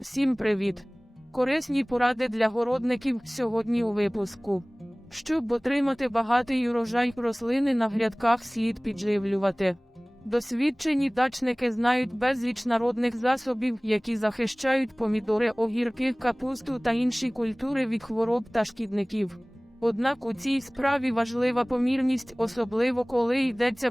Всім привіт! Корисні поради для городників сьогодні у випуску. Щоб отримати багатий урожай рослини на грядках слід підживлювати. Досвідчені дачники знають безліч народних засобів, які захищають помідори, огірки, капусту та інші культури від хвороб та шкідників. Однак у цій справі важлива помірність, особливо коли йдеться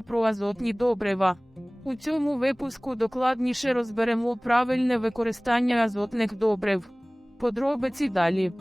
про азотні добрива. У цьому випуску докладніше розберемо правильне використання азотних добрив. Подробиці далі.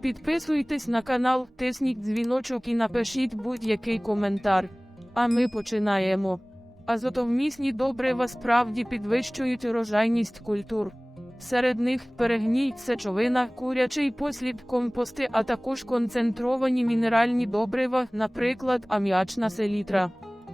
Підписуйтесь на канал, тисніть дзвіночок і напишіть будь-який коментар. А ми починаємо. Азотовмісні добрива справді підвищують урожайність культур. Серед них перегній, сечовина, курячий послід, компости, а також концентровані мінеральні добрива, наприклад, аміачна селітра.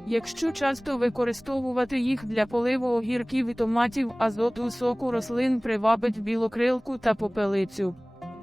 Якщо часто використовувати їх для поливу огірків і томатів, азот у соку рослин привабить білокрилку та попелицю.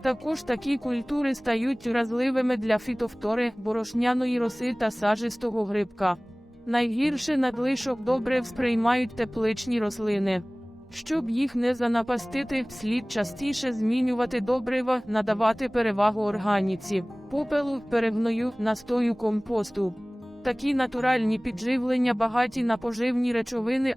Також такі культури стають вразливими для фітофтори, борошняної роси та сажистого грибка. Найгірше надлишок добрив сприймають тепличні рослини. Щоб їх не занапастити, слід частіше змінювати добрива, надавати перевагу органіці, попелу, перегною, настою компосту. Такі натуральні підживлення багаті на поживні речовини,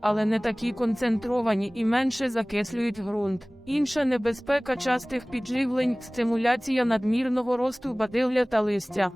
але не такі концентровані і менше закислюють ґрунт. Інша небезпека частих підживлень стимуляція надмірного росту бадилля та листя.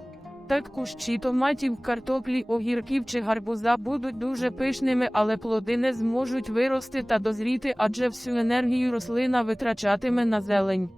Так кущі томатів, картоплі, огірків чи гарбуза будуть дуже пишними, але плоди не зможуть вирости та дозріти, адже всю енергію рослина витрачатиме на зелень.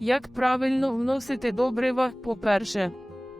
Як правильно вносити добрива, по-перше,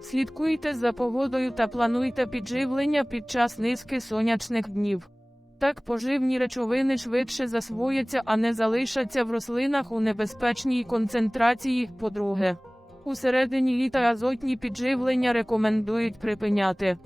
слідкуйте за погодою та плануйте підживлення під час низки сонячних днів. Так поживні речовини швидше засвояться, а не залишаться в рослинах у небезпечній концентрації. По-друге, у середині літа азотні підживлення рекомендують припиняти.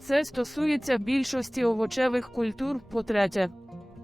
Це стосується більшості овочевих культур. По-третє,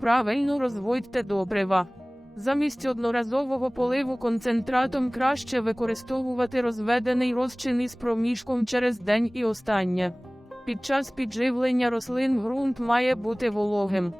правильно розводьте добрива. Замість одноразового поливу концентратом краще використовувати розведений розчин із проміжком через день і останнє. Під час підживлення рослин ґрунт має бути вологим.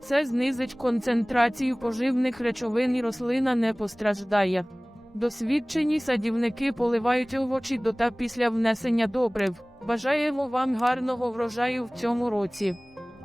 Це знизить концентрацію поживних речовин і рослина не постраждає. Досвідчені садівники поливають овочі до та після внесення добрив. Бажаємо вам гарного врожаю в цьому році.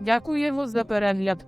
Дякуємо за перегляд.